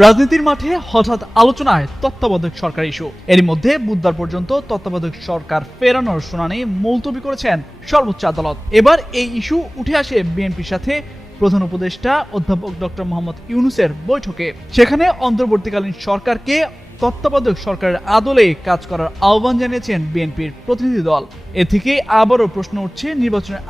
রাজনীতির মাঠে হঠাৎ আলোচনায় তত্ত্বাবধায়ক সরকার ইস্যু। এর মধ্যে বুধবার পর্যন্ত তত্ত্বাবধায়ক সরকার ফেরানোর শুনানি মুলতবি করেছেন সর্বোচ্চ আদালত। এবার এই ইস্যু উঠে আসে বিএনপির সাথে প্রধান উপদেষ্টা অধ্যাপক ডক্টর মোহাম্মদ ইউনুসের বৈঠকে। সেখানে অন্তর্বর্তীকালীন সরকারকে তত্ত্বাবধায়ক সরকারের আদলে কাজ করার আহ্বান জানিয়েছেন বিএনপির প্রতিনিধি দল। এ থেকে আবারও প্রশ্ন উঠছে, নির্বাচনের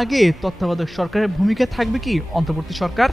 আগে তত্ত্বাবধায়ক সরকারের ভূমিকা থাকবে কি অন্তর্বর্তী সরকার?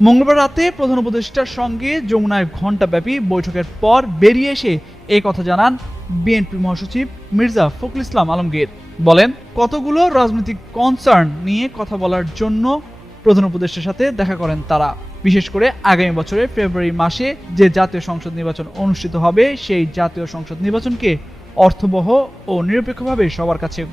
মঙ্গলবার রাতে প্রধান উপদেষ্টার সঙ্গে যমুনায় ঘণ্টাব্যাপী বৈঠকের পর বেরিয়ে এসে এই কথা জানান বিএনপি মহাসচিব মির্জা ফখরুল ইসলাম আলমগীর। বলেন, কতগুলো রাজনৈতিক কনসার্ন নিয়ে কথা বলার জন্য প্রধান উপদেষ্টার সাথে দেখা করেন তারা। বিশেষ করে আগামী বছরের ফেব্রুয়ারি মাসে যে জাতীয় সংসদ নির্বাচন অনুষ্ঠিত হবে, সেই জাতীয় সংসদ নির্বাচনকে অর্থবহ ও নিরপেক্ষভাবে সবার কাছে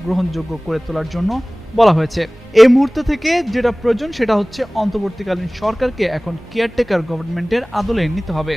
গ্রহণযোগ্য করে তোলার জন্য বলা হয়েছে। এই মুহূর্ত থেকে যেটা প্রয়োজন সেটা হচ্ছে অন্তর্বর্তীকালীন সরকারকে এখন কেয়ারটেকার গভর্নমেন্টের আদলে নিতে হবে।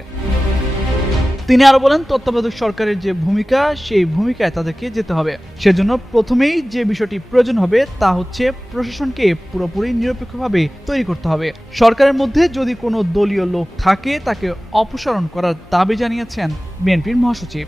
তিনি আরও বলেন, তত্ত্বাবধায়ক সরকারের যে ভূমিকা, সেই ভূমিকায় তাদেরকে যেতে হবে। সেজন্য প্রথমেই যে বিষয়টি প্রয়োজন হবে তা হচ্ছে প্রশাসনকে পুরোপুরি নিরপেক্ষভাবে তৈরি করতে হবে। সরকারের মধ্যে যদি কোনো দলীয় লোক থাকে, তাকে অপসারণ করার দাবি জানিয়েছেন বিএনপির মহাসচিব।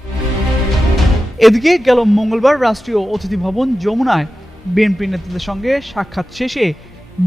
এদিকে গেল মঙ্গলবার রাষ্ট্রীয় অতিথি ভবন যমুনায় বিএনপি নেতাদের সঙ্গে সাক্ষাৎ শেষে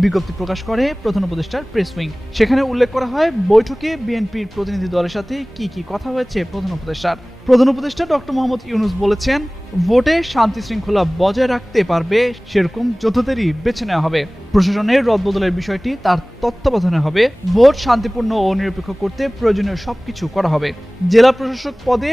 বিজ্ঞপ্তি প্রকাশ করে প্রধান উপদেষ্টার প্রেস উইং। সেখানে উল্লেখ করা হয়, বৈঠকে বিএনপির প্রতিনিধি দলের সাথে কি কি কথা হয়েছে প্রধান উপদেষ্টার। প্রধান উপদেষ্টা ডক্টর মোহাম্মদ ইউনুস বলেছেন, ভোটে শান্তি শৃঙ্খলা বজায় রাখতে পারবে, সেরকম যোদ্ধাদেরই বেছে নেওয়া হবে। প্রশাসনের রদবদলের বিষয়টি তার তত্ত্বাবধানে হবে। ভোট শান্তিপূর্ণ ও নিরপেক্ষ করতে প্রয়োজনীয় সবকিছু করা হবে। জেলা প্রশাসক পদে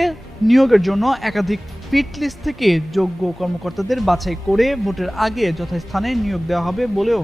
নিয়োগের জন্য একাধিক ফিট লিস্ট থেকে যোগ্য কর্মকর্তাদের বাছাই করে ভোটের আগে যথাস্থানে নিয়োগ দেওয়া হবে বলেও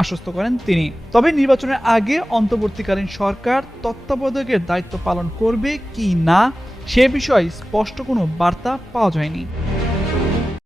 আশ্বস্ত করেন তিনি। তবে নির্বাচনের আগে অন্তর্বর্তীকালীন সরকার তত্ত্বাবধায়কের দায়িত্ব পালন করবে কি না, সে বিষয়ে স্পষ্ট কোনো বার্তা পাওয়া যায়নি।